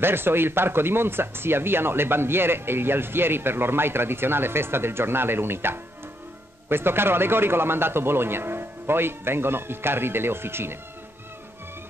Verso il parco di Monza si avviano le bandiere e gli alfieri per l'ormai tradizionale festa del giornale L'Unità. Questo carro allegorico l'ha mandato Bologna, poi vengono i carri delle officine.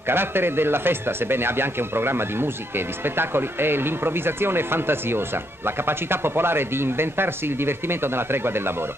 Carattere della festa, sebbene abbia anche un programma di musiche e di spettacoli, è l'improvvisazione fantasiosa, la capacità popolare di inventarsi il divertimento nella tregua del lavoro.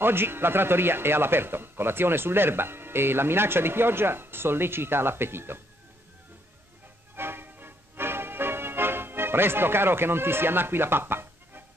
Oggi la trattoria è all'aperto, colazione sull'erba e la minaccia di pioggia sollecita l'appetito. Presto caro che non ti si annacqui la pappa.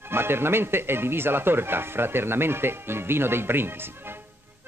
Maternamente è divisa la torta, fraternamente il vino dei brindisi.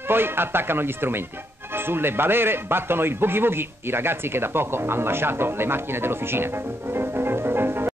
Poi attaccano gli strumenti. Sulle balere battono il boogie woogie i ragazzi che da poco hanno lasciato le macchine dell'officina.